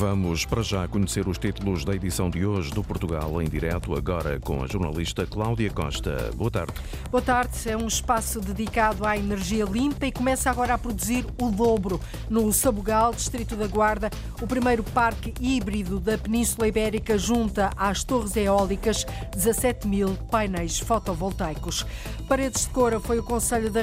Vamos para já conhecer os títulos da edição de hoje do Portugal em direto, agora com a jornalista Cláudia Costa. Boa tarde. Boa tarde. É um espaço dedicado à energia limpa e começa agora a produzir o dobro. No Sabugal, distrito da Guarda, o primeiro parque híbrido da Península Ibérica junta às torres eólicas 17 mil painéis fotovoltaicos. Paredes de Cora foi o Conselho da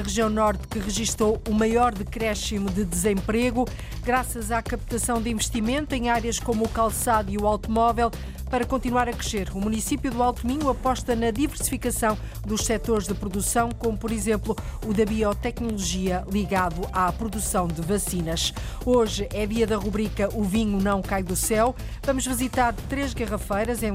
Região Norte que registrou o maior decréscimo de desemprego, graças à captação de investimento em áreas como o calçado e o automóvel. Para continuar a crescer, o município do Alto Minho aposta na diversificação dos setores de produção, como por exemplo o da biotecnologia ligado à produção de vacinas. Hoje é dia da rubrica O Vinho Não Cai do Céu. Vamos visitar três garrafeiras em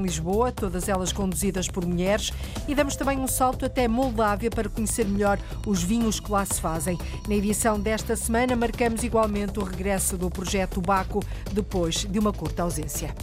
Lisboa, todas elas conduzidas por mulheres, e damos também um salto até Moldávia para conhecer melhor os vinhos que lá se fazem. Na edição desta semana, marcamos igualmente o regresso do projeto Baco depois de uma curta ausência.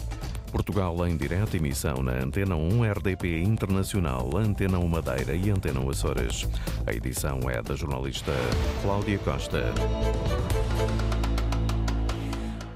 Portugal em direto emissão na Antena 1 RDP Internacional, Antena 1 Madeira e Antena 1 Açores. A edição é da jornalista Cláudia Costa.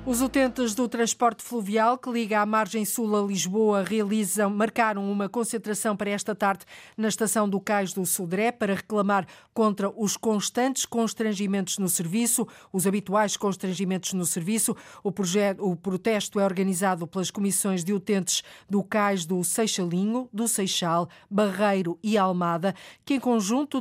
Os utentes do transporte fluvial que liga a margem sul a Lisboa realizam, marcaram uma concentração para esta tarde na estação do Cais do Sodré para reclamar contra os constantes constrangimentos no serviço, os habituais constrangimentos no serviço. O, projeto, o protesto é organizado pelas comissões de utentes do Cais do Seixalinho, do Seixal, Barreiro e Almada, que em conjunto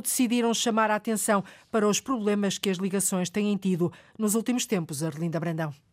decidiram chamar a atenção para os problemas que as ligações têm tido nos últimos tempos. Arlinda Brandão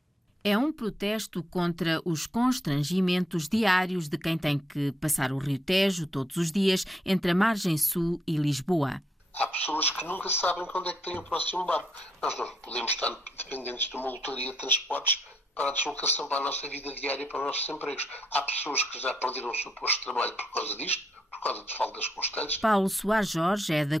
é um protesto contra os constrangimentos diários de quem tem que passar o Rio Tejo todos os dias entre a margem sul e Lisboa. Há pessoas que nunca sabem quando é que tem o próximo barco. Nós não podemos estar dependentes de uma lotaria de transportes para a deslocação para a nossa vida diária, para os nossos empregos. Há pessoas que já perderam o seu posto de trabalho por causa disto por causa de faltas constantes. Paulo Soares Jorge é da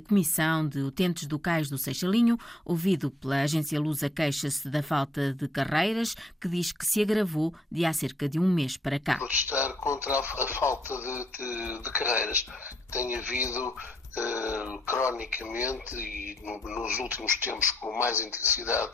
Comissão de Utentes do Cais do Seixalinho, ouvido pela agência Lusa queixa-se da falta de carreiras, que diz que se agravou de há cerca de um mês para cá. Protestar contra a falta de, de, de carreiras. Tem havido uh, cronicamente e no, nos últimos tempos com mais intensidade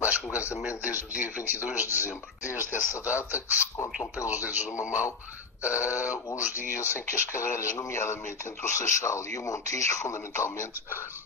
mais concretamente desde o dia 22 de dezembro. Desde essa data, que se contam pelos dedos de uma mão, uh, os dias em que as carreiras, nomeadamente entre o Seixal e o Montijo, fundamentalmente,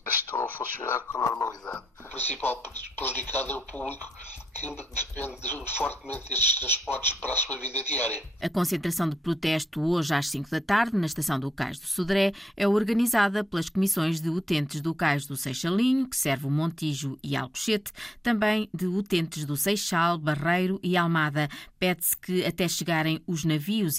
estão a funcionar com normalidade. O principal prejudicado é o público que depende fortemente destes transportes para a sua vida diária. A concentração de protesto hoje às 5 da tarde na estação do Cais do Sodré é organizada pelas comissões de utentes do Cais do Seixalinho, que serve o Montijo e Alcochete, também de utentes do Seixal, Barreiro e Almada. Pede-se que até chegarem os navios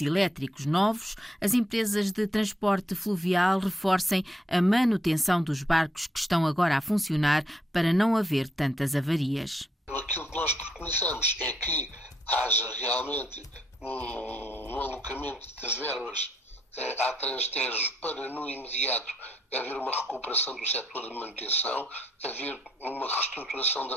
elétricos novos, as empresas de transporte fluvial reforcem a manutenção dos barcos que estão agora a funcionar para não haver tantas avarias. Aquilo que nós preconizamos é que haja realmente um, um alocamento de verbas eh, à Transtejo para, no imediato, haver uma recuperação do setor de manutenção, haver uma reestruturação da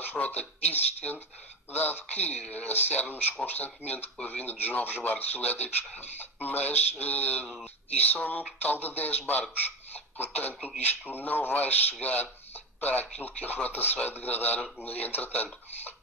frota existente, dado que acerna-nos constantemente com a vinda dos novos barcos elétricos, mas eh, e são um total de 10 barcos. Portanto, isto não vai chegar para aquilo que a frota se vai degradar entretanto.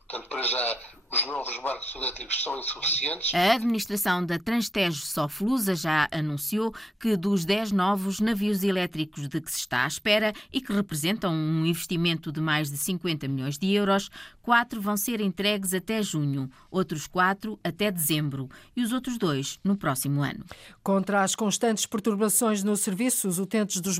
Portanto, para já, os novos barcos elétricos são insuficientes. A administração da Transtejo Soflusa já anunciou que dos 10 novos navios elétricos de que se está à espera e que representam um investimento de mais de 50 milhões de euros, quatro vão ser entregues até junho, outros quatro até dezembro e os outros dois no próximo ano. Contra as constantes perturbações no serviço, os utentes dos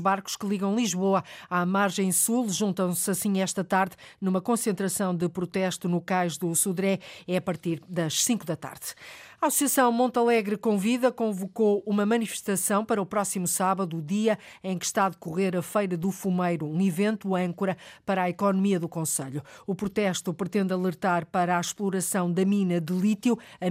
barcos que ligam Lisboa à margem sul juntam-se assim esta tarde numa concentração de protesto no cais do Sudré. É a partir das 5 da tarde. A Associação Montalegre Convida convocou uma manifestação para o próximo sábado, o dia em que está a decorrer a Feira do Fumeiro, um evento âncora para a economia do Conselho. O protesto pretende alertar para a exploração da mina de lítio, a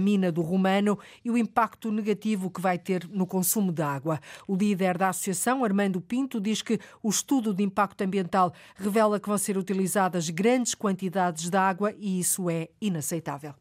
mina do Romano, e o impacto negativo que vai ter no consumo de água. O líder da associação, Armando Pinto, diz que o estudo de impacto ambiental revela que vão ser utilizadas grandes quantidades de água e isso é inaceitável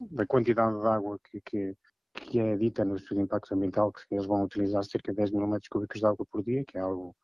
da quantidade de água que, que, que é dita no estudo de impacto ambiental, que eles vão utilizar cerca de 10 mil metros cúbicos de água por dia, que é algo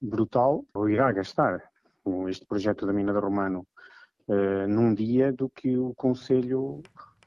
brutal, ou irá gastar este projeto da mina de Romano uh, num dia do que o Conselho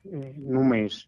é, num mês.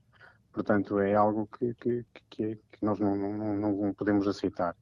Portanto, é algo que, que, que, que nós não, não, não podemos aceitar.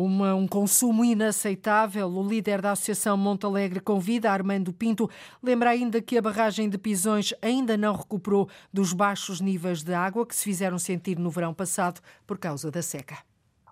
Uma, um consumo inaceitável. O líder da Associação Montalegre Convida, Armando Pinto, lembra ainda que a barragem de Pisões ainda não recuperou dos baixos níveis de água que se fizeram sentir no verão passado por causa da seca.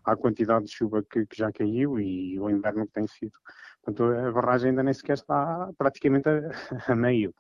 A quantidade de chuva que, que já caiu e o inverno que tem sido. Portanto, a barragem ainda nem sequer está praticamente a, a meio,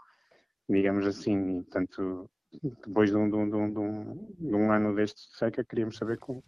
digamos assim. Portanto, depois de um, de, um, de, um, de um, ano deste seca, queríamos saber qual,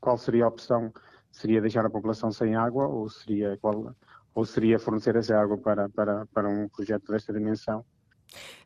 qual seria a opção seria deixar a população sem água ou seria, qual, ou seria fornecer essa água para, para, para um projeto desta dimensão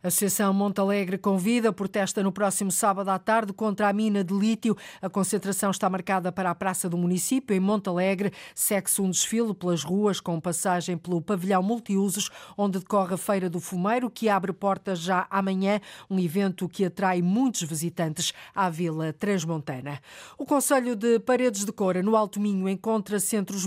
a Associação Montalegre convida, protesta no próximo sábado à tarde contra a mina de lítio. A concentração está marcada para a Praça do Município, em Montalegre. Segue-se um desfile pelas ruas com passagem pelo pavilhão multiusos, onde decorre a Feira do Fumeiro, que abre portas já amanhã, um evento que atrai muitos visitantes à Vila Transmontana. O Conselho de Paredes de Cora, no Alto Minho, encontra-se entre os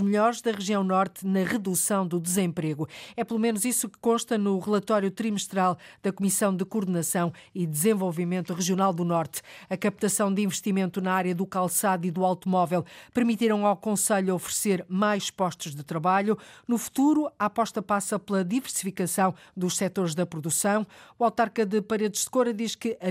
melhores da região norte na redução do desemprego. É pelo menos isso que consta no relatório trimestral da Comissão de Coordenação e Desenvolvimento Regional do Norte. A captação de investimento na área do calçado e do automóvel permitiram ao Conselho oferecer mais postos de trabalho. No futuro, a aposta passa pela diversificação dos setores da produção. O autarca de Paredes de Cora diz que a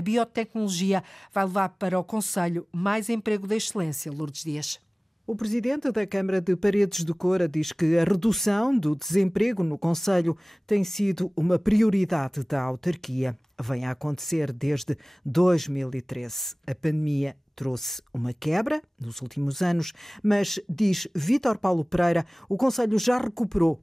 biotecnologia vai levar para o Conselho mais emprego de excelência. Lourdes Dias. O presidente da Câmara de Paredes de Cora diz que a redução do desemprego no Conselho tem sido uma prioridade da autarquia. Vem a acontecer desde 2013. A pandemia trouxe uma quebra nos últimos anos, mas, diz Vítor Paulo Pereira, o Conselho já recuperou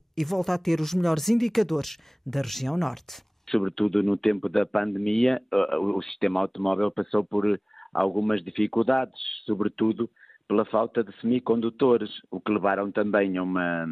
e volta a ter os melhores indicadores da região norte. Sobretudo no tempo da pandemia, o sistema automóvel passou por algumas dificuldades, sobretudo pela falta de semicondutores, o que levaram também a uma,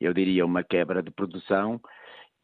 eu diria, uma quebra de produção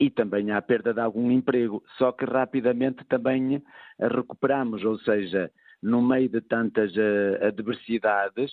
e também à perda de algum emprego. Só que rapidamente também recuperamos, ou seja, no meio de tantas uh, adversidades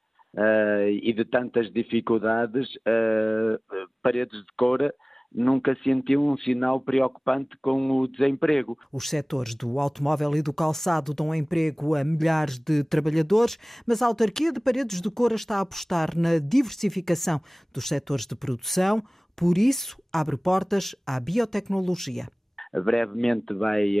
uh, e de tantas dificuldades, uh, Paredes de Coura nunca sentiu um sinal preocupante com o desemprego. Os setores do automóvel e do calçado dão emprego a milhares de trabalhadores, mas a autarquia de Paredes do Cora está a apostar na diversificação dos setores de produção, por isso abre portas à biotecnologia. Brevemente vai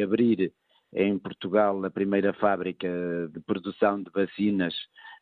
abrir em Portugal a primeira fábrica de produção de vacinas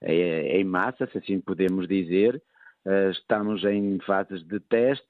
em massa, se assim podemos dizer. Eh, estamos em fases de teste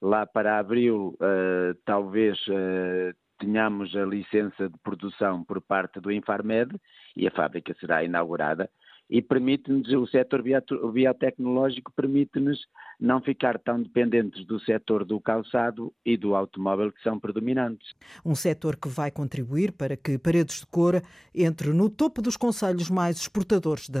lá para abril uh, talvez uh, tenhamos a licença de produção por parte do Infarmed e a fábrica será inaugurada e permite-nos, o setor biotecnológico permite-nos não ficar tão dependentes do setor do calçado e do automóvel que são predominantes. Um setor que vai contribuir para que Paredes de Cora entre no topo dos conselhos mais exportadores da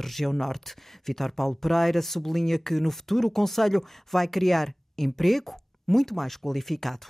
região norte. Vitor Paulo Pereira sublinha que no futuro o conselho vai criar emprego muito mais qualificado.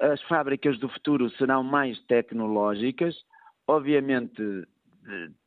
As fábricas do futuro serão mais tecnológicas, obviamente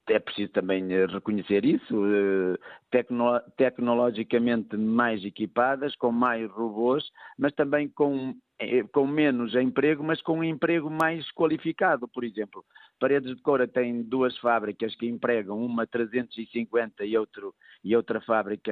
é preciso também reconhecer isso, eh, tecno, tecnologicamente mais equipadas, com mais robôs, mas também com, eh, com menos emprego, mas com um emprego mais qualificado, por exemplo. Paredes de Coura tem duas fábricas que empregam, uma 350 e, outro, e outra fábrica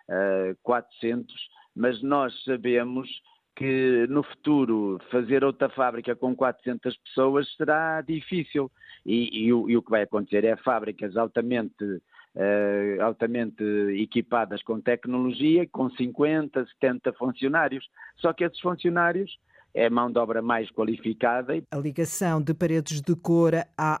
uh, 400, mas nós sabemos que no futuro fazer outra fábrica com 400 pessoas será difícil e, e, o, e o, que vai acontecer é fábricas altamente, uh, altamente equipadas com tecnologia, com 50, 70 funcionários. Só que esses funcionários é mão de obra mais qualificada. A ligação de paredes de Cora à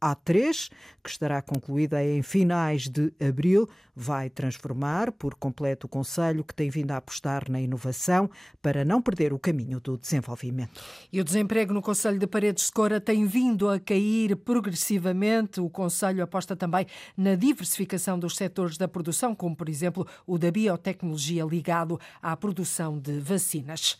A3, que estará concluída em finais de abril, vai transformar por completo o Conselho, que tem vindo a apostar na inovação para não perder o caminho do desenvolvimento. E o desemprego no Conselho de Paredes de Cora tem vindo a cair progressivamente. O Conselho aposta também na diversificação dos setores da produção, como por exemplo o da biotecnologia ligado à produção de vacinas.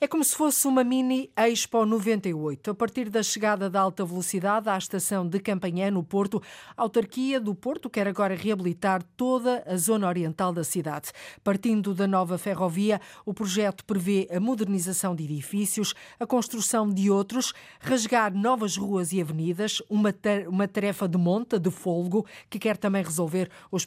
É como se fosse uma mini Mini Expo 98. A partir da chegada da alta velocidade à estação de Campanhã, no Porto, a autarquia do Porto quer agora reabilitar toda a zona oriental da cidade. Partindo da nova ferrovia, o projeto prevê a modernização de edifícios, a construção de outros, rasgar novas ruas e avenidas, uma, uma tarefa de monta, de folgo, que quer também resolver os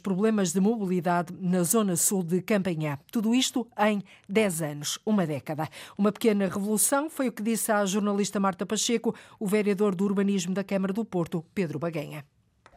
problemas de mobilidade na zona sul de Campanhã. Tudo isto em 10 anos, uma década. Uma pequena revolução foi o que disse à jornalista Marta Pacheco, o vereador do urbanismo da Câmara do Porto, Pedro Baganha.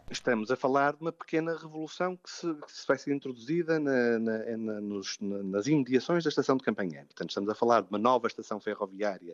Estamos a falar de uma pequena revolução que, se, que se vai ser introduzida na, na, na, nos, nas imediações da estação de Campanhã. Portanto, estamos a falar de uma nova estação ferroviária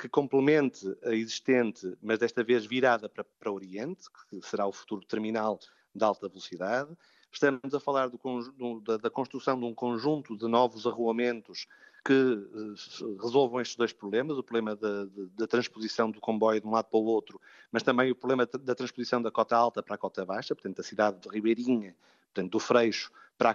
que complemente a existente, mas desta vez virada para, para Oriente, que será o futuro terminal de alta velocidade. Estamos a falar do, da, da, construção de um conjunto de novos arruamentos que uh, resolvam estes dois problemas, o problema da, da, transposição do comboio de um lado para o outro, mas também o problema da transposição da cota alta para a cota baixa, portanto, da cidade de Ribeirinha, portanto, do Freixo para a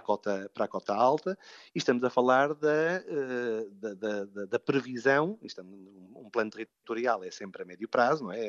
cota, para a cota alta, e estamos a falar da, uh, da, da, previsão, estamos, um plano territorial é sempre a médio prazo, não é?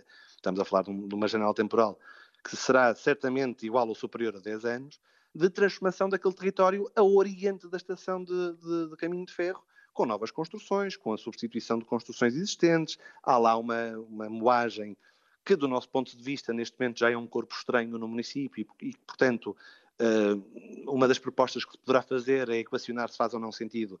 Estamos a falar de uma janela temporal que será certamente igual ou superior a 10 anos, de transformação daquele território a oriente da estação de, de, de caminho de ferro, com novas construções, com a substituição de construções existentes. Há lá uma, uma moagem que, do nosso ponto de vista, neste momento já é um corpo estranho no município e, portanto, uh, uma das propostas que se poderá fazer é equacionar se faz ou não sentido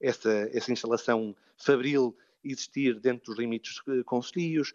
essa, essa instalação fabril existir dentro dos limites uh, concelhios.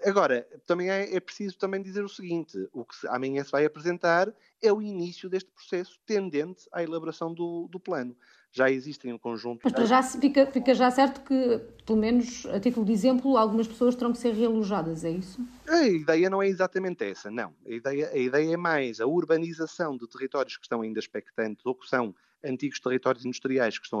Agora, também é, é, preciso também dizer o seguinte: o que amanhã se vai apresentar é o início deste processo tendente à elaboração do, do plano. Já existem um conjunto. Mas para já fica, fica já certo que, pelo menos a título de exemplo, algumas pessoas terão que ser realojadas, é isso? A ideia não é exatamente essa, não. A ideia, a ideia é mais a urbanização de territórios que estão ainda expectantes ou que são antigos territórios industriais que estão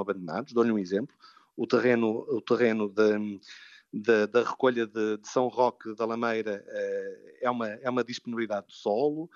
abandonados. Dou-lhe um exemplo: o terreno, o terreno de da, da recolha de, de, São Roque da Lameira uh, é, uma, é uma disponibilidade de solo.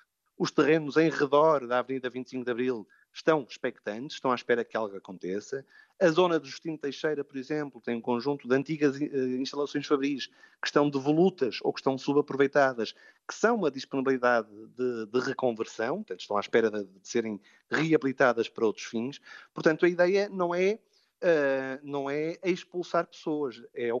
Os terrenos em redor da Avenida 25 de Abril estão expectantes, estão à espera que algo aconteça. A zona de Justino Teixeira, por exemplo, tem um conjunto de antigas uh, instalações fabris que estão devolutas ou que estão subaproveitadas, que são uma disponibilidade de, de reconversão, portanto, estão à espera de, de serem reabilitadas para outros fins. Portanto, a ideia não é uh, não é expulsar pessoas, é ao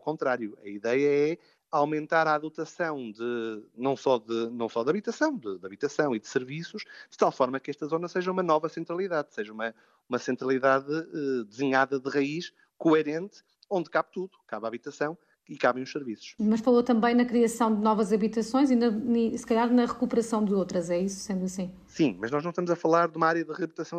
contrário. A ideia é aumentar a dotação de não só de, não só de habitação, de, de, habitação e de serviços, de tal forma que esta zona seja uma nova centralidade, seja uma, uma centralidade uh, desenhada de raiz, coerente, onde cabe tudo, cabe a habitação, e cabem os serviços. Mas falou também na criação de novas habitações e, na, se calhar na recuperação de outras, é isso, sendo assim? Sim, mas nós não estamos a falar de uma área de reabilitação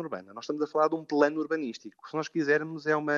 urbana, nós estamos a falar de um plano urbanístico. Se nós quisermos, é uma.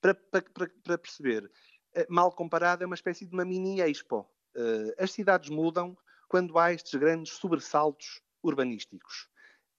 Para, para, para perceber, eh, mal comparado, é uma espécie de uma mini expo. Eh, as cidades mudam quando há estes grandes sobressaltos urbanísticos.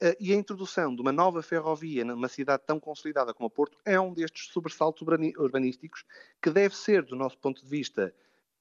Eh, e a introdução de uma nova ferrovia numa cidade tão consolidada como a Porto é um destes sobressaltos urbanísticos que deve ser, do nosso ponto de vista,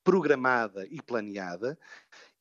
programada e planeada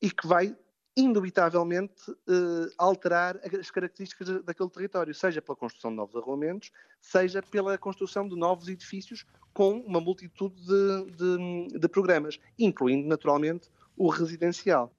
e que vai indubitavelmente eh, alterar as características daquele território, seja pela construção de novos arruamentos, seja pela construção de novos edifícios com uma multitude de, de, de programas, incluindo naturalmente o residencial.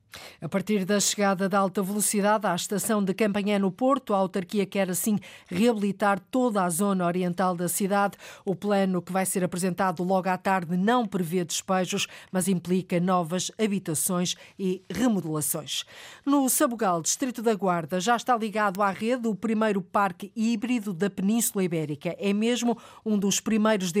A partir da chegada da alta velocidade à estação de Campanhã no Porto, a autarquia quer assim reabilitar toda a zona oriental da cidade. O plano que vai ser apresentado logo à tarde não prevê despejos, mas implica novas habitações e remodelações. No Sabugal, distrito da Guarda, já está ligado à rede o primeiro parque híbrido da Península Ibérica. É mesmo um dos primeiros da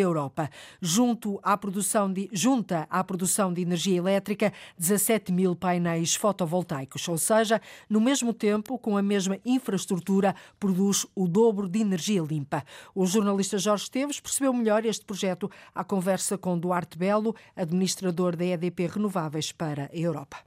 Europa. Junto à produção de, junta à produção de energia elétrica 17 mil painéis painéis fotovoltaicos, ou seja, no mesmo tempo, com a mesma infraestrutura, produz o dobro de energia limpa. O jornalista Jorge Esteves percebeu melhor este projeto à conversa com Duarte Belo, administrador da EDP Renováveis para a Europa.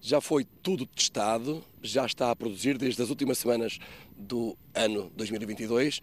Já foi tudo testado, já está a produzir desde as últimas semanas do ano 2022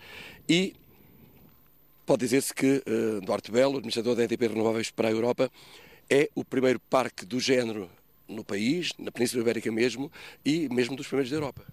e pode dizer-se que uh, Duarte Belo, administrador da EDP Renováveis para a Europa, é o primeiro parque do género no país, na Península Ibérica mesmo, e mesmo dos primeiros da Europa.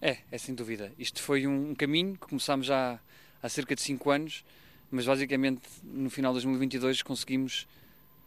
É, é sem dúvida. Isto foi um caminho que começámos já há cerca de 5 anos, mas basicamente no final de 2022 conseguimos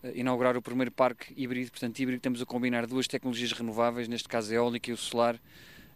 uh, inaugurar o primeiro parque híbrido. Portanto, híbrido estamos a combinar duas tecnologias renováveis, neste caso a eólica e o solar,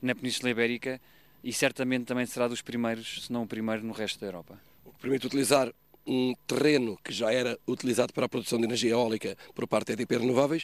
na Península Ibérica e certamente também será dos primeiros, se não o primeiro, no resto da Europa. O que permite utilizar um terreno que já era utilizado para a produção de energia eólica por parte da EDP Renováveis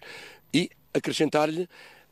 e acrescentar-lhe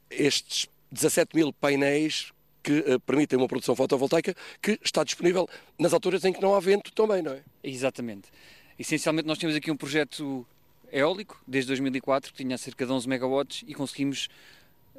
estes 17 mil painéis que uh, permitem uma produção fotovoltaica que está disponível nas alturas em que não há vento também, não é? Exatamente. Essencialmente nós temos aqui um projeto eólico desde 2004 que tinha cerca de 11 megawatts e conseguimos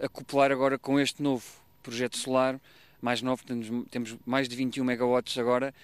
acoplar agora com este novo projeto solar mais novo, temos, temos mais de 21 megawatts agora,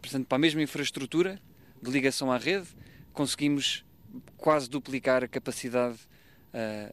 portanto para a mesma infraestrutura de ligação à rede conseguimos quase duplicar a capacidade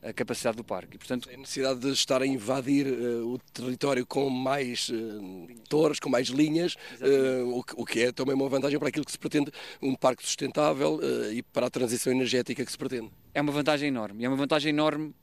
a capacidade do parque. E, portanto, a necessidade de estar a invadir uh, o território com mais uh, torres, com mais linhas, uh, o, que, o, que, é também uma vantagem para aquilo que se pretende, um parque sustentável e para a transição energética que se pretende. É uma vantagem enorme. É uma vantagem enorme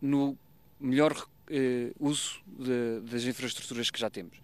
no melhor uso de, das infraestruturas que já temos.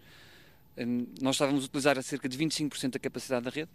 nós estávamos a utilizar a cerca de 25% da capacidade da rede.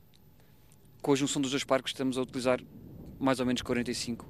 Com a junção dos dois parques estamos a utilizar mais ou menos 45%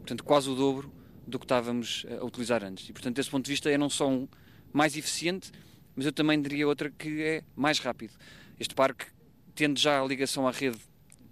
portanto quase o dobro do que estávamos a utilizar antes. E portanto, desse ponto de vista, é não só um mais eficiente, mas eu também diria outra que é mais rápido. Este parque, tendo já a ligação à rede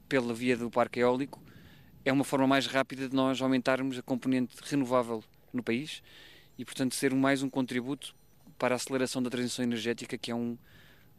pela via do parque eólico, é uma forma mais rápida de nós aumentarmos a componente renovável no país e, portanto, ser mais um contributo para a aceleração da transição energética, que é um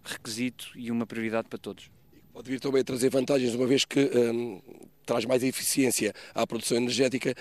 requisito e uma prioridade para todos. Pode vir também a trazer vantagens, uma vez que hum, traz mais eficiência à produção energética,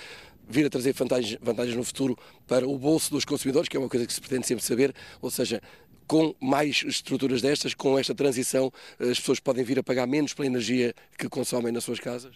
vir a trazer vantagens, vantagens no futuro para o bolso dos consumidores, que é uma coisa que se pretende sempre saber, ou seja, com mais estruturas destas, com esta transição, as pessoas podem vir a pagar menos pela energia que consomem nas suas casas?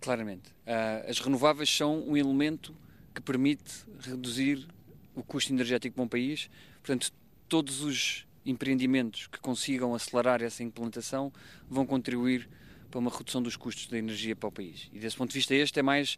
Claramente. Uh, as renováveis são um elemento que permite reduzir o custo energético para um país. Portanto, todos os empreendimentos que consigam acelerar essa implantação vão contribuir para uma redução dos custos da energia para o país. E desse ponto de vista, este é mais,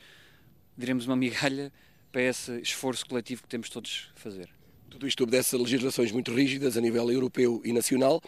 diremos, uma migalha para esse esforço coletivo que temos todos a fazer. Tudo isto obedece a legislações muito rígidas a nível europeu e nacional.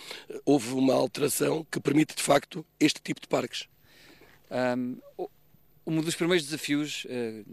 Houve uma alteração que permite, de facto, este tipo de parques. Um, um dos primeiros desafios uh,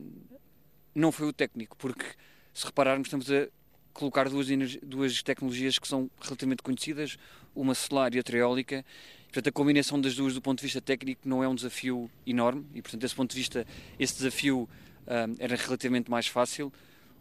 não foi o técnico, porque se repararmos, estamos a colocar duas, duas tecnologias que são relativamente conhecidas, uma solar e outra eólica. Portanto, a combinação das duas do ponto de vista técnico não é um desafio enorme e, portanto, desse ponto de vista, esse desafio um, era relativamente mais fácil.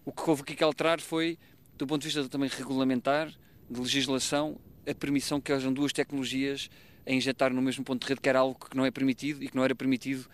O que houve que alterar foi, do ponto de vista também regulamentar, de legislação, a permissão que hajam duas tecnologias a injetar no mesmo ponto de rede, que era algo que não é permitido e que não era permitido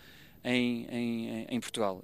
em, em, em Portugal.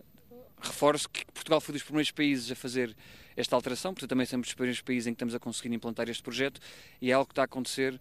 Reforço que Portugal foi dos primeiros países a fazer esta alteração, portanto também somos dos primeiros países em que estamos a conseguir implantar este projeto e é algo que está a acontecer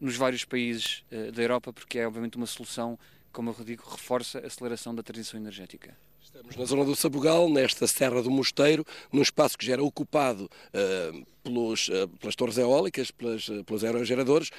nos vários países uh, da Europa, porque é obviamente uma solução, como eu digo, reforça a aceleração da transição energética. Estamos na zona do Sabugal, nesta Serra do Mosteiro, num espaço que já era ocupado uh, pelos, uh, pelas torres eólicas, pelas, uh, pelos aerogeradores,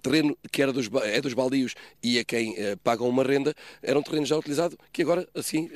terreno que era dos, é dos baldios e a quem pagam uma renda, era um terreno já utilizado, que agora, assim,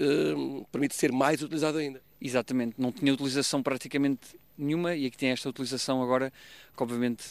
permite ser mais utilizado ainda. Exatamente, não tinha utilização praticamente nenhuma e aqui tem esta utilização agora, que obviamente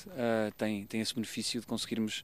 tem, tem esse benefício de conseguirmos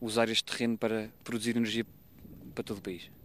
usar este terreno para produzir energia para todo o país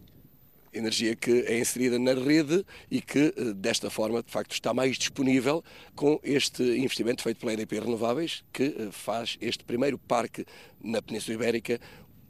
energia que é inserida na rede e que, eh, desta forma, de facto, está mais disponível com este investimento feito pela EDP Renováveis, que eh, faz este primeiro parque na Península Ibérica,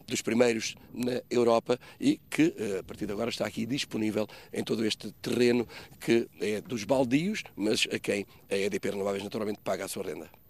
dos primeiros na Europa e que, eh, a partir de agora, está aqui disponível em todo este terreno que é dos baldios, mas a quem a EDP Renováveis naturalmente paga a sua renda.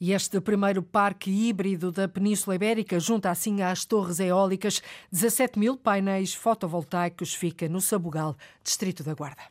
E este primeiro parque híbrido da Península Ibérica junta assim às torres eólicas 17 mil painéis fotovoltaicos, fica no Sabugal, Distrito da Guarda.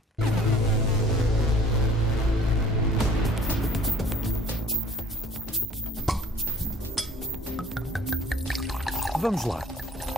Vamos lá.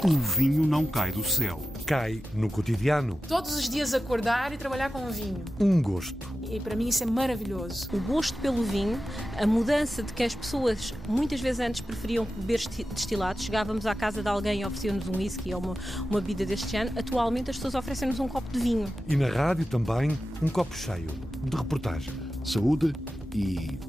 O vinho não cai do céu cai no cotidiano. Todos os dias acordar e trabalhar com vinho. Um gosto. E para mim isso é maravilhoso. O gosto pelo vinho, a mudança de que as pessoas muitas vezes antes preferiam beber destilados, chegávamos à casa de alguém e ofereciam-nos um whisky ou uma, uma bebida deste ano, atualmente as pessoas oferecem-nos um copo de vinho. E na rádio também um copo cheio de reportagem. Saúde e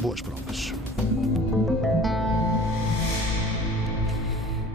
boas provas.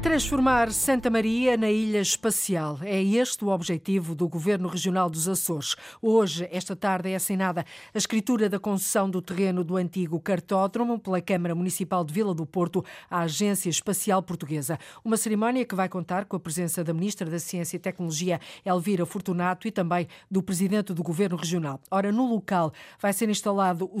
Transformar Santa Maria na ilha espacial. É este o objetivo do Governo Regional dos Açores. Hoje, esta tarde, é assinada a escritura da concessão do terreno do antigo cartódromo pela Câmara Municipal de Vila do Porto à Agência Espacial Portuguesa. Uma cerimónia que vai contar com a presença da Ministra da Ciência e Tecnologia, Elvira Fortunato, e também do Presidente do Governo Regional. Ora, no local vai ser instalado o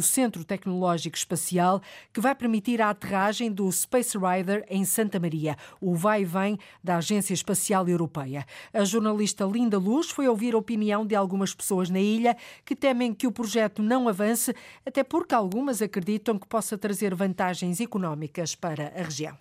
Centro Tecnológico Espacial, que vai permitir a aterragem do Space Rider em Santa Maria o vai e vem da Agência Espacial Europeia. A jornalista Linda Luz foi ouvir a opinião de algumas pessoas na ilha que temem que o projeto não avance, até porque algumas acreditam que possa trazer vantagens económicas para a região.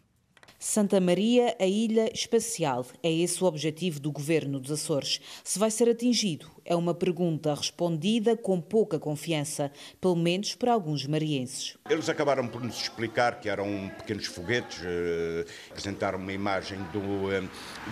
Santa Maria, a ilha espacial. É esse o objetivo do governo dos Açores. Se vai ser atingido, é uma pergunta respondida com pouca confiança, pelo menos para alguns marienses. Eles acabaram por nos explicar que eram pequenos foguetes, eh, apresentaram uma imagem do, eh,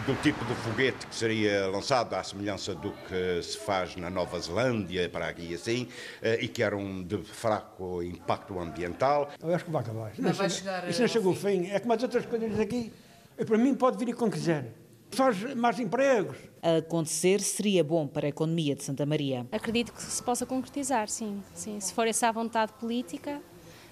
do tipo de foguete que seria lançado à semelhança do que se faz na Nova Zelândia, para aqui assim, eh, e que eram de fraco impacto ambiental. Eu acho que vai acabar. Não vai chegar. Isso não chegou ao fim. É como as outras coisas aqui, para mim pode vir quando quiser. Faz mais empregos. A acontecer seria bom para a economia de Santa Maria. Acredito que se possa concretizar, sim. sim. Se for essa a vontade política,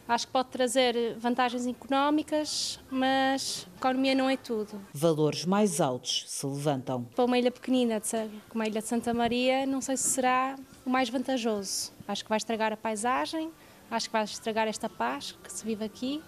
acho que pode trazer vantagens económicas, mas economia não é tudo. Valores mais altos se levantam. Para uma ilha pequenina, como a ilha de Santa Maria, não sei se será o mais vantajoso. Acho que vai estragar a paisagem, acho que vai estragar esta paz que se vive aqui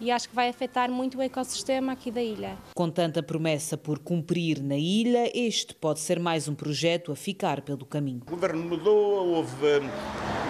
e acho que vai afetar muito o ecossistema aqui da ilha. Com tanta promessa por cumprir na ilha, este pode ser mais um projeto a ficar pelo caminho. O governo mudou, houve hum,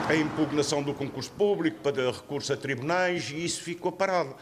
a impugnação do concurso público para recurso a tribunais e isso ficou parado.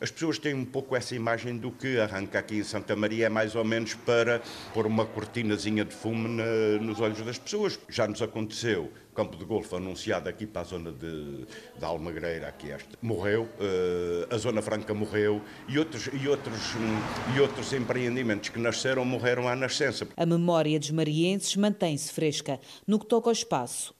As pessoas têm um pouco essa imagem do que arranca aqui em Santa Maria é mais ou menos para pôr uma cortinazinha de fumo nos olhos das pessoas. Já nos aconteceu campo de golfe anunciado aqui para a zona de, de Almagreira, aqui esta, morreu, uh, a Zona Franca morreu e outros, e, outros, um, e outros empreendimentos que nasceram morreram à nascença. A memória dos marienses mantém-se fresca. No que toca ao espaço,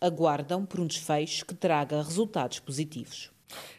aguardam por um desfecho que traga resultados positivos.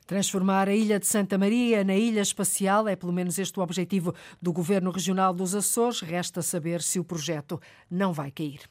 Transformar a Ilha de Santa Maria na Ilha Espacial é pelo menos este o objetivo do Governo Regional dos Açores. Resta saber se o projeto não vai cair.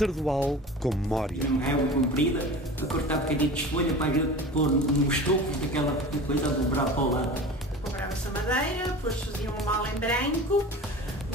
Sardual com memória. Uma régua comprida, a cortar bocadinhos de folha para a gente pôr nos topos daquela coisa a dobrar para o lado. Comprava-se a madeira, depois fazia uma mala em branco,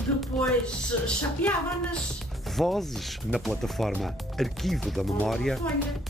depois chapeava-nas Vozes na plataforma Arquivo da Memória.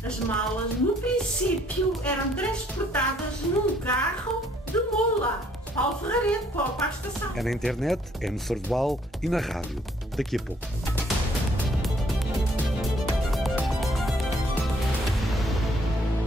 As malas, no princípio, eram transportadas num carro de mula. Paulo Ferrareto, para a estação. É na internet, é no Sardual e na rádio. Daqui a pouco.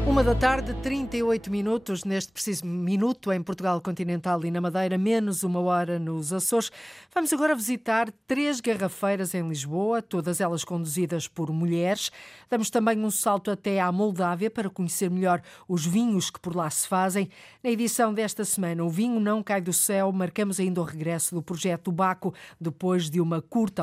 Uma da tarde, 38 minutos, neste preciso minuto em Portugal continental e na Madeira, menos uma hora nos Açores. Vamos agora visitar três garrafeiras em Lisboa, todas elas conduzidas por mulheres. Damos também um salto até à Moldávia para conhecer melhor os vinhos que por lá se fazem. Na edição desta semana, o vinho não cai do céu, marcamos ainda o regresso do projeto Baco depois de uma curta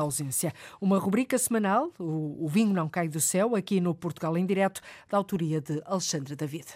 ausência. Uma rubrica semanal, o vinho não cai do céu, aqui no Portugal em direto, da autoria de Alexandre. Alexandre David.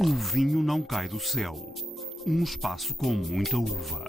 O vinho não cai do céu. Um espaço com muita uva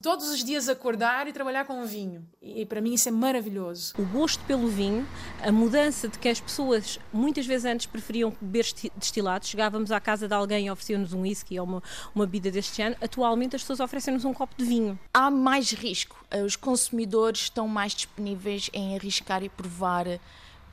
todos os dias acordar e trabalhar com vinho. E para mim isso é maravilhoso. O gosto pelo vinho, a mudança de que as pessoas muitas vezes antes preferiam beber destilados, chegávamos à casa de alguém e ofereciam-nos um whisky ou uma, uma bebida deste ano, atualmente as pessoas oferecem-nos um copo de vinho. Há mais risco. Os consumidores estão mais disponíveis em arriscar e provar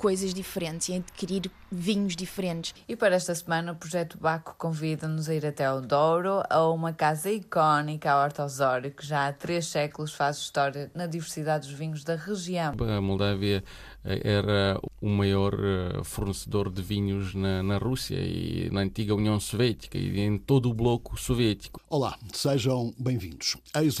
coisas diferentes e adquirir vinhos diferentes. E para esta semana, o Projeto Baco convida-nos a ir até o Douro, a uma casa icónica, a Horta Osório, que já há três séculos faz história na diversidade dos vinhos da região. A Moldávia era o maior eh, fornecedor de vinhos na, na Rússia e na antiga União Soviética e em todo o bloco soviético. Olá, sejam bem-vindos. Eis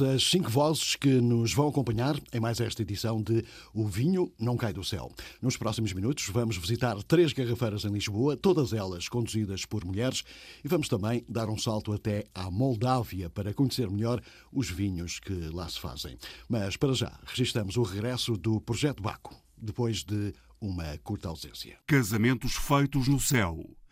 as cinco vozes que nos vão acompanhar em mais esta edição de O Vinho Não Cai do Céu. Nos próximos minutos vamos visitar três garrafeiras em Lisboa, todas elas conduzidas por mulheres, e vamos também dar um salto até à Moldávia para conhecer melhor os vinhos que lá se fazem. Mas para já, registramos o regresso do Projeto Baco, depois de uma curta ausência. Casamentos feitos no céu.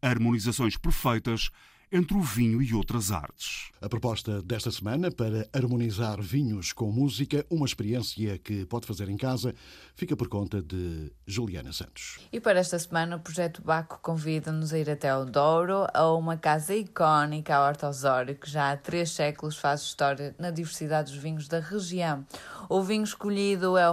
Harmonizações perfeitas entre o vinho e outras artes. A proposta desta semana para harmonizar vinhos com música, uma experiência que pode fazer em casa, fica por conta de Juliana Santos. E para esta semana, o Projeto Baco convida-nos a ir até o Douro, a uma casa icónica, a Horta Osório, que já há três séculos faz história na diversidade dos vinhos da região. O vinho escolhido é o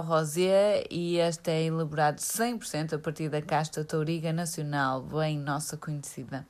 Rosé e este é elaborado 100% a partir da casta Touriga Nacional, bem nossa conhecida.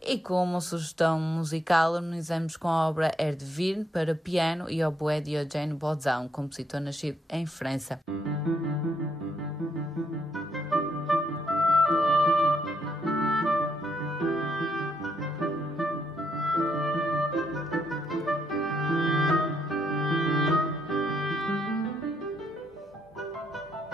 E como sugestão musical, harmonizamos com a obra Erdville para piano e oboé de Eugène Bozan, compositor nascido em França.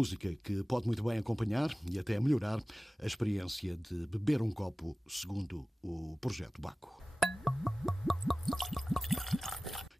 Música que pode muito bem acompanhar e até melhorar a experiência de beber um copo, segundo o projeto Baco.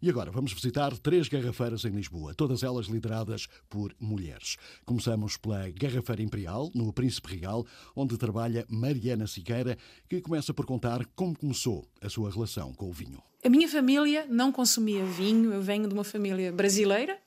E agora vamos visitar três garrafeiras em Lisboa, todas elas lideradas por mulheres. Começamos pela Garrafeira Imperial, no Príncipe Real, onde trabalha Mariana Siqueira, que começa por contar como começou a sua relação com o vinho. A minha família não consumia vinho, eu venho de uma família brasileira,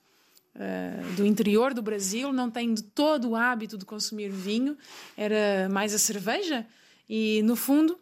uh, do interior do Brasil, não tenho de todo o hábito de consumir vinho, era mais a cerveja. E, no fundo,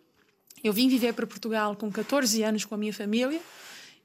eu vim viver para Portugal com 14 anos com a minha família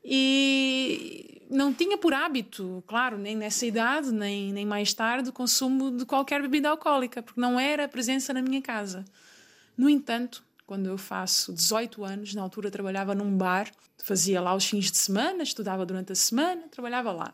e não tinha por hábito, claro, nem nessa idade, nem, nem mais tarde, o consumo de qualquer bebida alcoólica, porque não era a presença na minha casa. No entanto, quando eu faço 18 anos, na altura trabalhava num bar, fazia lá os fins de semana, estudava durante a semana, trabalhava lá.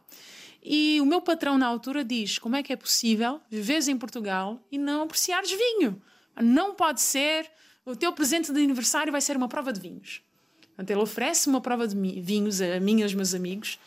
E o meu patrão na altura diz: como é que é possível viveres em Portugal e não apreciares vinho? Não pode ser, o teu presente de aniversário vai ser uma prova de vinhos. Portanto, ele oferece uma prova de vinhos a mim e aos meus amigos,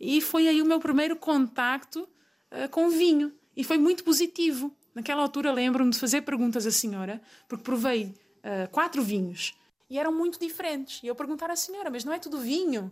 e foi aí o meu primeiro contacto uh, com vinho. E foi muito positivo. Naquela altura lembro-me de fazer perguntas à senhora, porque provei uh, quatro vinhos e eram muito diferentes. E eu perguntar à senhora, mas não é tudo vinho?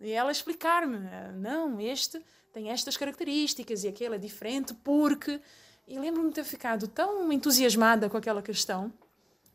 E ela explicar-me: não, este tem estas características e aquele é diferente porque. E lembro-me de ter ficado tão entusiasmada com aquela questão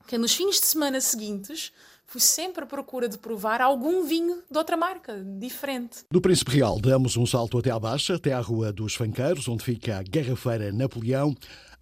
que nos fins de semana seguintes fui sempre à procura de provar algum vinho de outra marca, diferente. Do Príncipe Real damos um salto até à Baixa, até à Rua dos Fanqueiros, onde fica a Garrafeira Napoleão.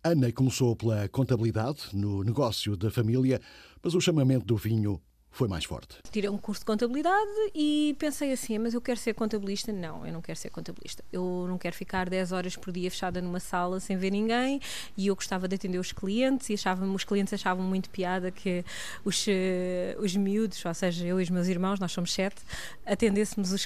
Ana começou pela contabilidade no negócio da família, mas o chamamento do vinho foi mais forte. Tirei um curso de contabilidade e pensei assim, mas eu quero ser contabilista? Não, eu não quero ser contabilista. Eu não quero ficar 10 horas por dia fechada numa sala sem ver ninguém e eu gostava de atender os clientes e achava os clientes achavam muito piada que os, uh, os miúdos, ou seja, eu e os meus irmãos, nós somos sete, atendêssemos os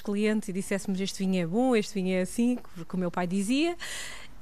clientes e disséssemos este vinho é bom, este vinho é assim, como o meu pai dizia.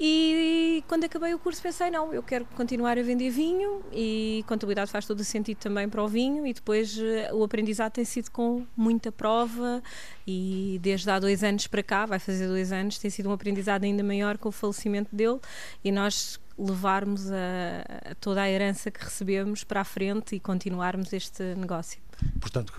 E quando acabei o curso pensei, não, eu quero continuar a vender vinho e contabilidade faz todo o sentido também para o vinho e depois eh, o aprendizado tem sido com muita prova e desde há dois anos para cá, vai fazer dois anos, tem sido um aprendizado ainda maior com o falecimento dele e nós levarmos a, a toda a herança que recebemos para a frente e continuarmos este negócio. Portanto,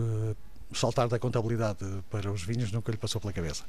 saltar da contabilidade para os vinhos nunca lhe passou pela cabeça?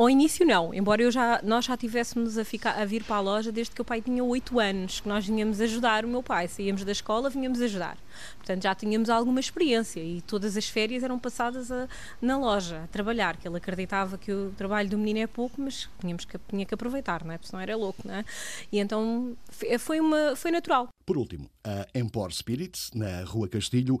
Ao início não, embora eu já, nós já tivéssemos a, ficar, a vir para a loja desde que o pai tinha 8 anos, que nós vinhamos ajudar o meu pai, saíamos da escola, vinhamos ajudar. Portanto, já tínhamos alguma experiência e todas as férias eram passadas a, na loja, a trabalhar, que ele acreditava que o trabalho do menino é pouco, mas tínhamos que, tinha que aproveitar, não é? Porque senão era louco, não é? E então foi, uma, foi natural. Por último, a Empor Spirits, na Rua Castilho,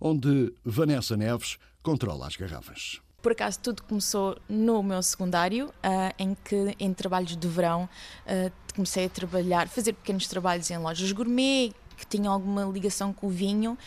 onde Vanessa Neves controla as garrafas. Por acaso tudo começou no meu secundário, uh, em que em trabalhos de verão uh, comecei a trabalhar, fazer pequenos trabalhos em lojas gourmet, que tinha alguma ligação com o vinho.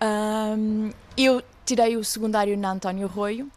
Um, eu tirei o secundário na António Arroio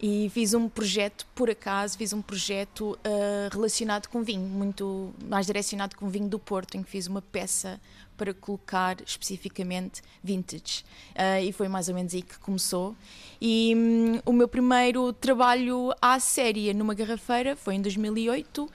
e fiz um projeto, por acaso, fiz um projeto uh, relacionado com vinho, muito mais direcionado com vinho do Porto, em que fiz uma peça para colocar especificamente vintage. Uh, e foi mais ou menos aí que começou. E um, o meu primeiro trabalho à séria numa garrafeira foi em 2008, uh,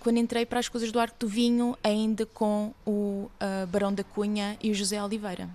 quando entrei para as coisas do Arco do Vinho, ainda com o Barão da Cunha e o José Oliveira.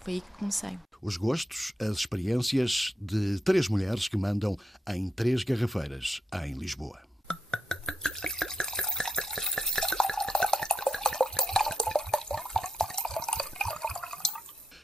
Foi aí que comecei os gostos, as experiências de três mulheres que mandam em três garrafeiras em Lisboa.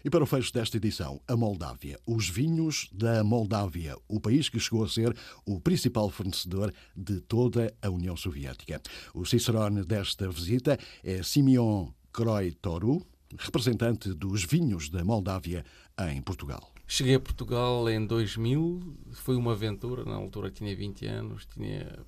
E para o fecho desta edição, a Moldávia. Os vinhos da Moldávia, o país que chegou a ser o principal fornecedor de toda a União Soviética. O cicerone desta visita é Simeon Kroitoru, representante dos vinhos da Moldávia em Portugal. Cheguei a Portugal em 2000, foi uma aventura, na altura tinha 20 anos, tinha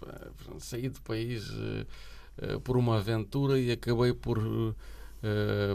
saído do país uh, uh, por uma aventura e acabei por, uh,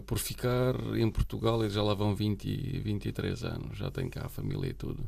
por ficar em Portugal e já lá vão 20, 23 anos, já tenho cá a família e tudo.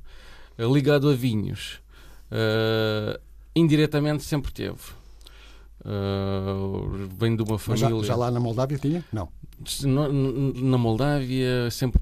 ligado a vinhos, indiretamente sempre teve. vem de uma família. Já, já lá na Moldávia tinha? Não na Moldávia, sempre,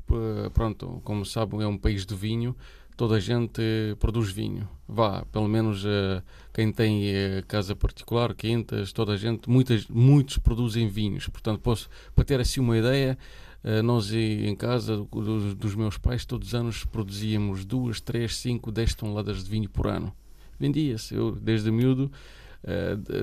pronto, como sabem, é um país de vinho, toda a gente produz vinho. Vá, pelo menos uh, quem tem uh, casa particular, quintas, toda a gente, muitas, muitos produzem vinhos. Portanto, posso, para ter assim uma ideia, uh, nós em casa dos, dos, meus pais, todos os anos produzíamos duas, três, cinco, dez toneladas de vinho por ano. Vendia-se. Eu, desde miúdo,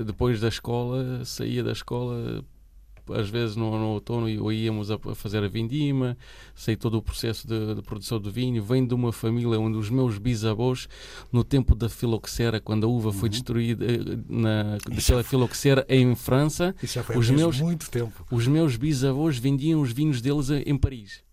depois da escola, saía da escola às vezes no, no outono íamos a fazer a vindima, sei todo o processo de, de, produção do vinho. Venho de uma família onde os meus bisavós, no tempo da filoxera, quando a uva foi uhum. destruída eh, na, daquela filoxera em França, Isso já foi os meus, muito tempo. Os meus bisavós vendiam os vinhos deles em Paris.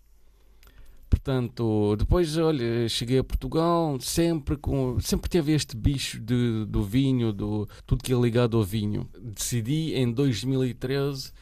Portanto, depois, olha, cheguei a Portugal, sempre com, sempre teve este bicho de, do vinho, do tudo que é ligado ao vinho. Decidi em 2013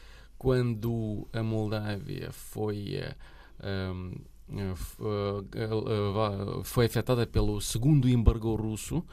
quando a Moldávia foi um, eh, eh, foi afetada pelo segundo embargo russo,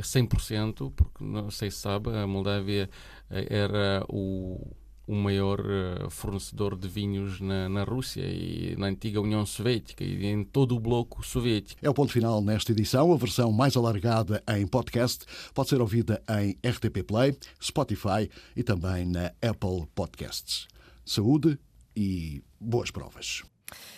100%, porque não sei se sabe, a Moldávia era o o maior uh, fornecedor de vinhos na, na, Rússia e na antiga União Soviética e em todo o bloco soviético. É o ponto final nesta edição. A versão mais alargada em podcast pode ser ouvida em RTP Play, Spotify e também na Apple Podcasts. Saúde e boas provas.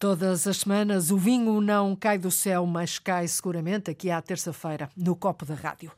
Todas as semanas o vinho não cai do céu, mas cai seguramente aqui à terça-feira, no copo da rádio.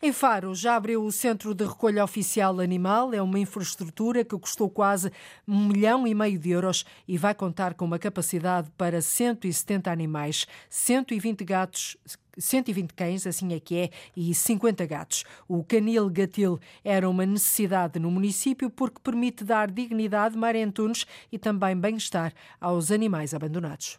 Em Faro já abriu o Centro de Recolha Oficial Animal. É uma infraestrutura que custou quase um milhão e meio de euros e vai contar com uma capacidade para 170 animais, 120 gatos 120 cães, assim é que é, e 50 gatos. O canil gatil era uma necessidade no município porque permite dar dignidade, marentunes e também bem-estar aos animais abandonados.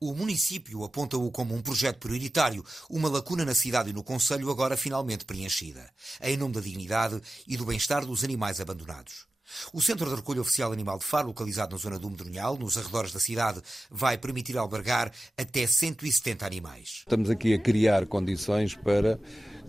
O município aponta-o como um projeto prioritário, uma lacuna na cidade e no Conselho agora finalmente preenchida, em nome da dignidade e do bem-estar dos animais abandonados. O Centro de Recolha Oficial Animal de Faro, localizado na zona do Medronhal, nos arredores da cidade, vai permitir albergar até 170 animais. Estamos aqui a criar condições para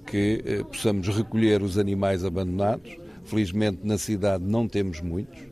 que eh, possamos recolher os animais abandonados. Felizmente na cidade não temos muitos,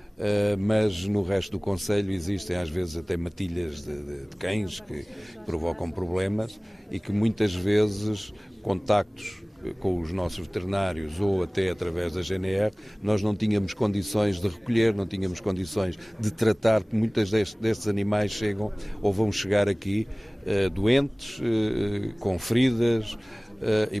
Uh, mas no resto do Conselho existem às vezes até matilhas de, de, de cães que provocam problemas e que muitas vezes contactos com os nossos veterinários ou até através da GNR, nós não tínhamos condições de recolher, não tínhamos condições de tratar, porque muitos destes, animais chegam ou vão chegar aqui uh, doentes, uh, com feridas, eh, e,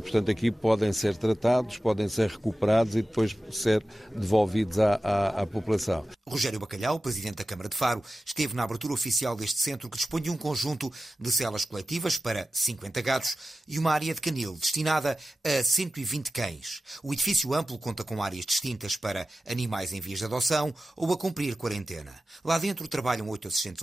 portanto, aqui podem ser tratados, podem ser recuperados e depois ser devolvidos à, à, à, população. Rogério Bacalhau, presidente da Câmara de Faro, esteve na abertura oficial deste centro que dispõe de um conjunto de celas coletivas para 50 gatos e uma área de canil destinada a 120 cães. O edifício amplo conta com áreas distintas para animais em vias de adoção ou a cumprir quarentena. Lá dentro trabalham oito assistentes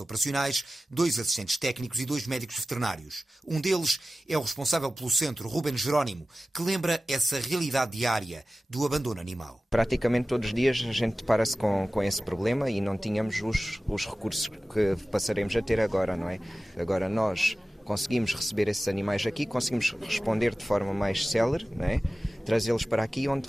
operacionais, dois assistentes técnicos e dois médicos veterinários. Um deles é o responsável pelo centro, Ruben Rubens Jerónimo, que lembra essa realidade diária do abandono animal. Praticamente todos os dias a gente depara-se com, com esse problema problema e não tínhamos os, os recursos que passaremos a ter agora, não é? Agora nós conseguimos receber esses animais aqui, conseguimos responder de forma mais célere, não é? trazê-los para aqui, onde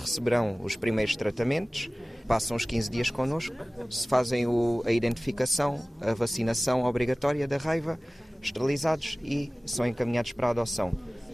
receberão os primeiros tratamentos, passam os 15 dias connosco, se fazem o, a identificação, a vacinação obrigatória da raiva, esterilizados e são encaminhados para a adoção.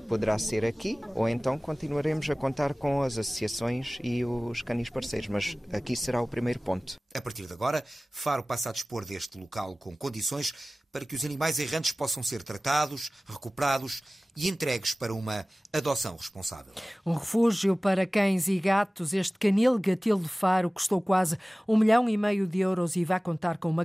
Poderá ser aqui ou então continuaremos a contar com as associações e os canis parceiros, mas aqui será o primeiro ponto. A partir de agora, Faro passa a dispor deste local com condições para que os animais errantes possam ser tratados, recuperados e entregues para uma adoção responsável. Um refúgio para cães e gatos. Este canil Gatil de Faro custou quase um milhão e meio de euros e vai contar com uma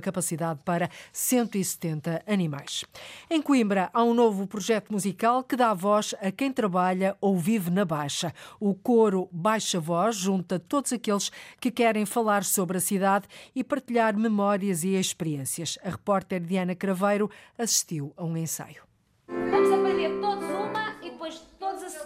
capacidade para 170 animais. Em Coimbra, há um novo projeto musical que dá voz a quem trabalha ou vive na Baixa. O coro Baixa Voz junta todos aqueles que querem falar sobre a cidade e partilhar memórias e experiências. A repórter Diana Craveiro assistiu a um ensaio.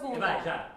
Segunda. Vai, já.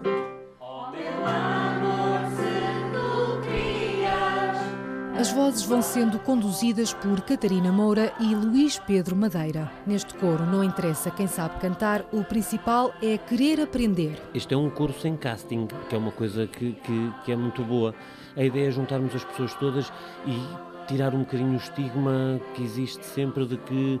Oh, meu amor, se tu crias. As vozes vão sendo conduzidas por Catarina Moura e Luís Pedro Madeira. Neste coro não interessa quem sabe cantar, o principal é querer aprender. Este é um coro sem casting, que é uma coisa que, que, que é muito boa. A ideia é juntarmos as pessoas todas e tirar um bocadinho o estigma que existe sempre de que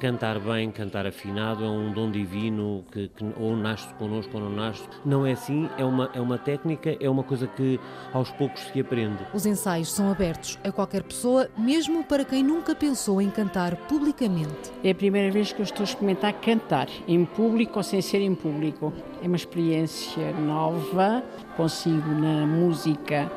cantar bem, cantar afinado é um dom divino que, que, ou nasce connosco ou não nasce. Não é assim, é uma, é uma técnica, é uma coisa que aos poucos se aprende. Os ensaios são abertos a qualquer pessoa, mesmo para quem nunca pensou em cantar publicamente. É a primeira vez que eu estou a experimentar cantar, em público ou sem ser em público. É uma experiência nova, consigo na música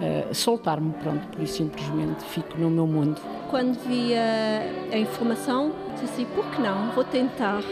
uh, soltar-me, pronto, por isso simplesmente fico no meu mundo. Quando vi a, a informação, disse assim, por que não? Vou tentar.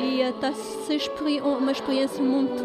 E está a ser uma experiência muito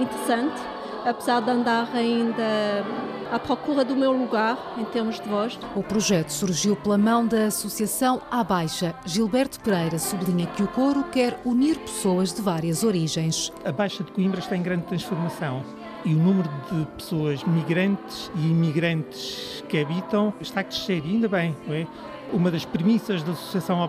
interessante, apesar de andar ainda à procura do meu lugar em termos de voz. O projeto surgiu pela mão da Associação A Baixa. Gilberto Pereira sublinha que o coro quer unir pessoas de várias origens. A Baixa de Coimbra está em grande transformação e o número de pessoas migrantes e imigrantes que habitam está a crescer, e ainda bem, é? Uma das premissas da Associação A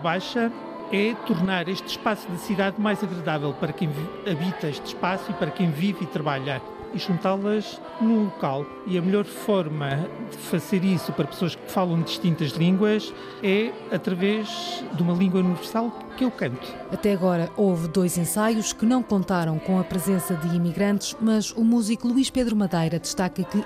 Baixa é tornar este espaço da cidade mais agradável para quem habita este espaço e para quem vive e trabalha e juntá-las num local. E a melhor forma de fazer isso para pessoas que falam distintas línguas é através de uma língua universal que é o canto. Até agora houve dois ensaios que não contaram com a presença de imigrantes, mas o músico Luís Pedro Madeira destaca que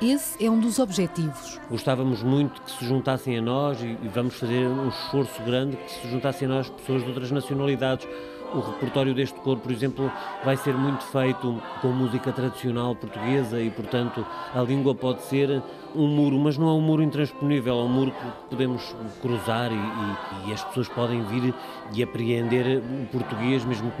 esse é um dos objetivos. Gostávamos muito que se juntassem a nós e vamos fazer um esforço grande que se juntassem a nós pessoas de outras nacionalidades o repertório deste coro, por exemplo, vai ser muito feito com música tradicional portuguesa e, portanto, a língua pode ser um muro, mas não é um muro intransponível, é um muro que podemos cruzar e, e, e, as pessoas podem vir e apreender o português, mesmo que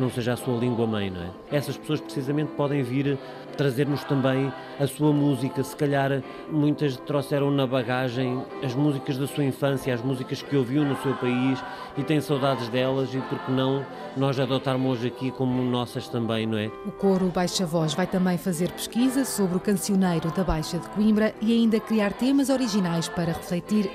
não seja a sua língua mãe, não é? Essas pessoas precisamente podem vir trazer-nos também a sua música, se calhar muitas trouxeram na bagagem as músicas da sua infância, as músicas que ouviu no seu país e têm saudades delas e porque não nós adotarmos hoje aqui como nossas também, não é? O coro Baixa Voz vai também fazer pesquisa sobre o cancioneiro da Baixa de Coimbra e ainda criar temas originais para refletir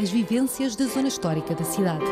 as vivências da zona histórica da cidade.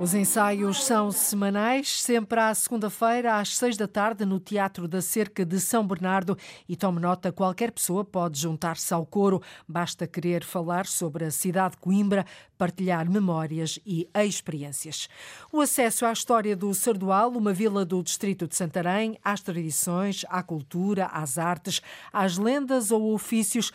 Os ensaios são semanais, sempre à segunda-feira, às seis da tarde, no Teatro da Cerca de São Bernardo. E tome nota, qualquer pessoa pode juntar-se ao coro. Basta querer falar sobre a cidade de Coimbra, partilhar memórias e experiências. O acesso à história do Sardual, uma vila do distrito de Santarém, às tradições, à cultura, às artes, às lendas ou ofícios,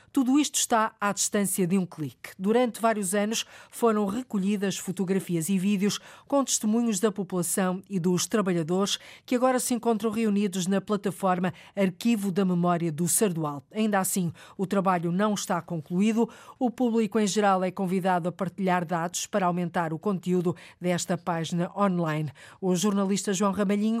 tudo isto está à distância de um clique. Durante vários anos foram recolhidas fotografias e vídeos com testemunhos da população e dos trabalhadores que agora se encontram reunidos na plataforma Arquivo da Memória do Sardual. Ainda assim, o trabalho não está concluído. O público em geral é convidado a partilhar dados para aumentar o conteúdo desta página online. O jornalista João Ramalhinho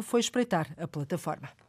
foi espreitar a plataforma.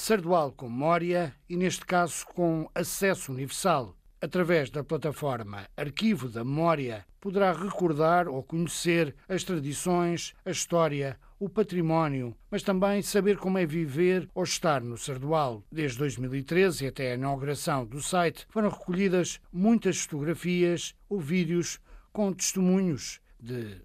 Sardual com memória e, neste caso, com acesso universal. Através da plataforma Arquivo da Memória, poderá recordar ou conhecer as tradições, a história, o património, mas também saber como é viver ou estar no Sardual. Desde 2013 e até a inauguração do site, foram recolhidas muitas fotografias ou vídeos com testemunhos de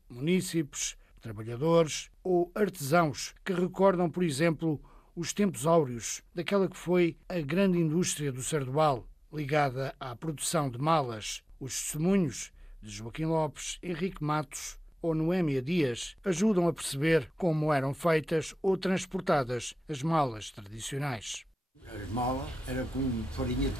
munícipes, trabalhadores ou artesãos que recordam, por exemplo, os tempos áureos daquela que foi a grande indústria do Sardual, ligada à produção de malas. Os testemunhos de Joaquim Lopes, Henrique Matos ou Noémia Dias ajudam a perceber como eram feitas ou transportadas as malas tradicionais. As malas era com farinha de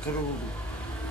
carolo.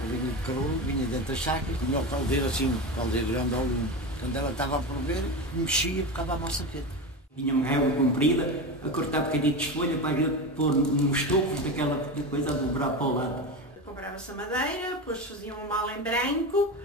Farinha de carolo vinha dentro da chácara, tinha o caldeiro assim, caldeiro grande ao lume. Quando ela estava a prover, mexia, ficava a massa feita. Tinha uma régua comprida, a cortar bocadinhos de folha para gente pôr nos estofos daquela coisa a dobrar para o lado. Comprava-se a madeira, depois faziam uma mala em branco,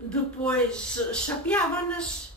depois chapeavam-nas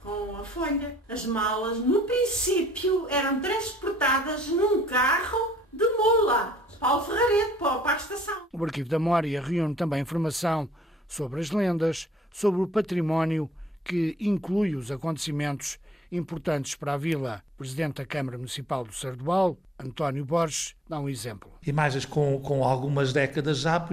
com a folha. As malas, no princípio, eram transportadas num carro de mula, para o Ferrarete, para a estação. O Arquivo da Memória reúne também informação sobre as lendas, sobre o património que inclui os acontecimentos importantes para a vila. O Presidente da Câmara Municipal do Sardual, António Borges, dá um exemplo. Imagens com, com algumas décadas já, por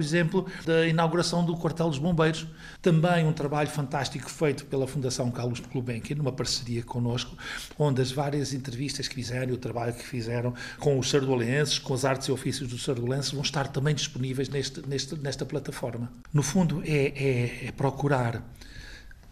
exemplo, da inauguração do Quartel dos Bombeiros. Também um trabalho fantástico feito pela Fundação Carlos Gulbenkian, numa parceria connosco, onde as várias entrevistas que fizeram o trabalho que fizeram com os sardualenses, com as artes e ofícios dos sardualenses, vão estar também disponíveis neste, neste, nesta plataforma. No fundo, é, é, é procurar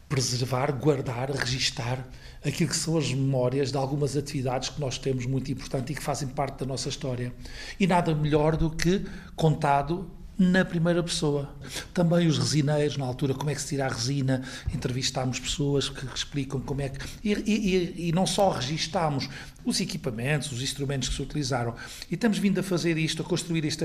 preservar, guardar, registar aquilo que são as memórias de algumas atividades que nós temos muito importante e que fazem parte da nossa história. E nada melhor do que contado na primeira pessoa. Também os resineiros, na altura, como é que se tira a resina, entrevistámos pessoas que explicam como é que. E, e, e não só registámos os equipamentos, os instrumentos que se utilizaram, e estamos vindo a fazer isto, a construir este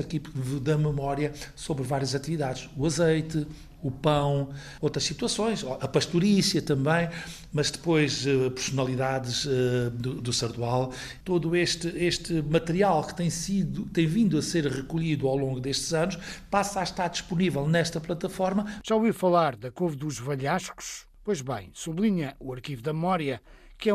arquivo da memória sobre várias atividades. O azeite, o pão, outras situações, a pastorícia também, mas depois uh, personalidades do, do Sardual, todo este, este material que tem sido, tem vindo a ser recolhido ao longo destes anos, passa a estar disponível nesta plataforma. Já ouviu falar da couve dos valhascos? Pois bem, sublinha o Arquivo da Memória que é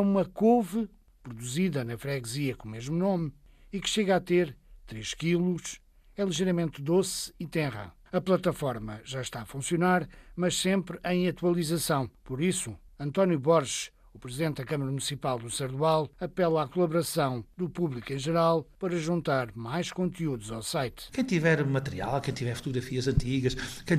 uma couve produzida na freguesia com o mesmo nome e que chega a ter 3 quilos, é ligeiramente doce e tenra. A plataforma já está a funcionar, mas sempre em atualização. Por isso, António Borges, o Presidente da Câmara Municipal do Sardual, apela à colaboração do público em geral para juntar mais conteúdos ao site. Quem tiver material, quem tiver fotografias antigas, quem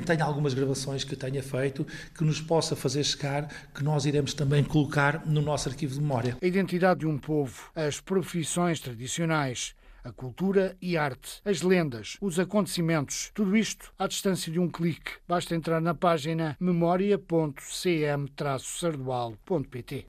tenha algumas gravações que tenha feito, que nos possa fazer chegar, que nós iremos também colocar no nosso arquivo de memória. A identidade de um povo, as profissões tradicionais, a cultura e arte, as lendas, os acontecimentos, tudo isto à distância de um clique. Basta entrar na página memoria.cm-sardual.pt.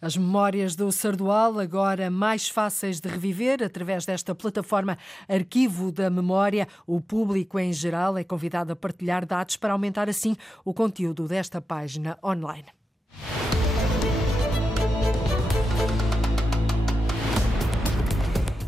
As memórias do Sardual, agora mais fáceis de reviver através desta plataforma Arquivo da Memória. O público em geral é convidado a partilhar dados para aumentar assim o conteúdo desta página online.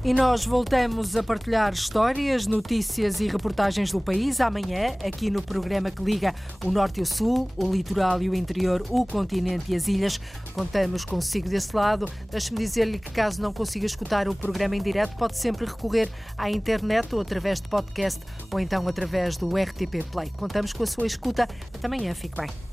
E nós voltamos a partilhar histórias, notícias e reportagens do país amanhã, aqui no programa que liga o Norte e o Sul, o litoral e o interior, o continente e as ilhas. Contamos consigo desse lado. Deixe-me dizer-lhe que, caso não consiga escutar o programa em direto, pode sempre recorrer à internet ou através de podcast ou então através do RTP Play. Contamos com a sua escuta. Até amanhã. Fique bem.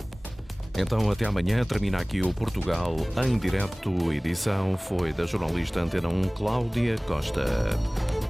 Então, até amanhã. Termina aqui o Portugal em direto. Edição foi da jornalista Antena 1 Cláudia Costa.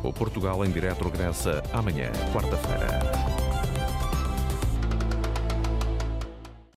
O Portugal em direto regressa amanhã, quarta-feira.